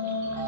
Thank you.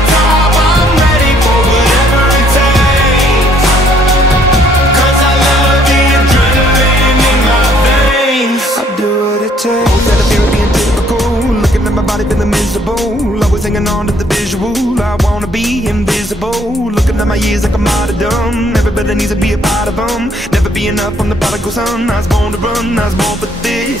It takes That I feel being typical Looking at my body feeling miserable. Always hanging on to the visual. I wanna be invisible. Looking at my years like a martyrdom. Everybody needs to be a part of them Never be enough from the prodigal son. I was born to run, I was born for this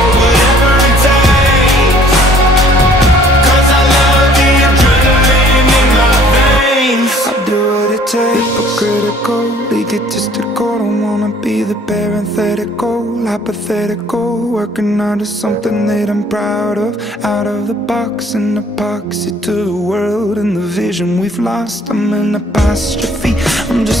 Hypocritical, egotistical Don't wanna be the parenthetical Hypothetical, working out of something that I'm proud of. Out of the box, an epoxy to the world And the vision we've lost. I'm an apostrophe. I'm just